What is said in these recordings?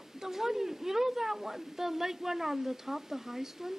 No, the one, you know that one, the light one on the top, the highest one?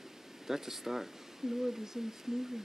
That's a star. No, it isn't. It's moving.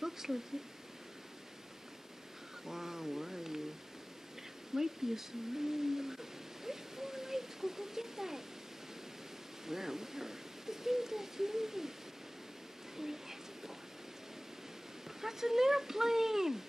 Looks like it. Wow, where are you? Might be a sun. There's four lights. Go go get that. Where? Where? The thing that's moving. That's an airplane!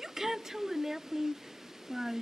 You can't tell an airplane by.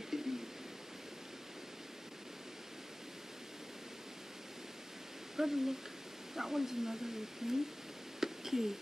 Have look. That one's another airplane. Okay.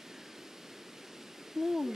Whoa.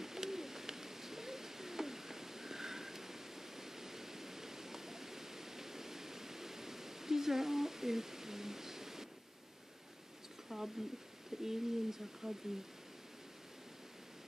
These are all airplanes. It's probably the aliens are probably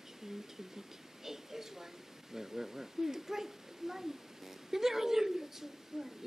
trying to look. Hey, there's one. Where? Where? Where? Where? The bright light. There, there, there. It's so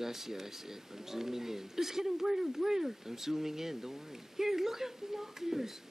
I see it. I see it. I'm zooming in. It's getting brighter, brighter. I'm zooming in. Don't worry. Here, look at the binoculars.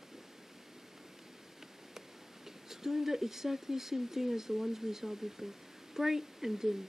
It's doing the exactly same thing as the ones we saw before. Bright and dim.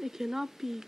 It cannot be.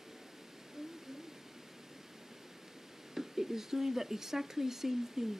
It is doing the exactly same thing.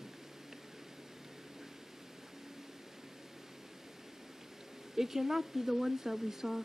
It cannot be the ones that we saw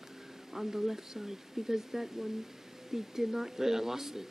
on the left side because that one they did not. Wait, I hit. lost it.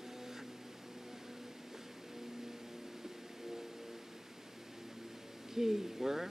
Okay. Where?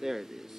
There it is.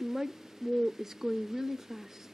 My wall is going really fast.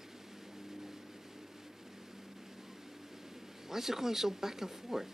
Why is it going so back and forth?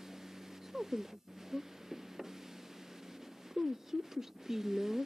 It's not going to Going super speed now.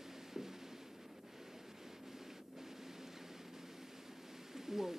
Whoa.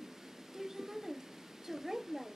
There's another. It's a red light.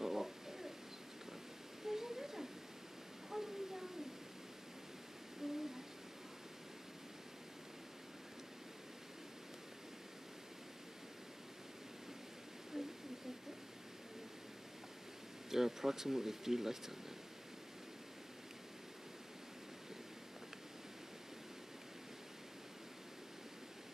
Oh. There it is. There's another. All the way down. Oh, that's Wait, is that the- There are approximately three lights on that.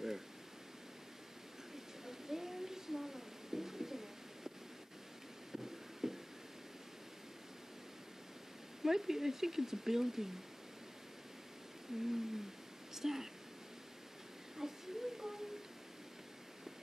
Where? It's a very small one. Might be, I think it's a building. Mm. What's that? I see one going.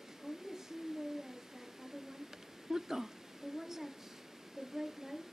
It's going the same way as that other one. What the? The one that's the bright light.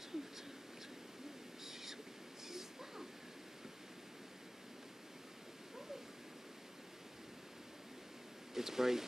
So, so, It's bright.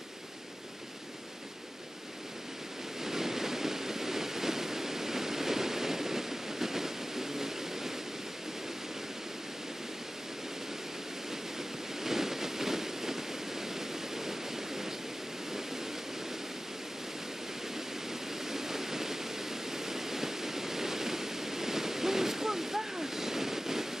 Oh Come on.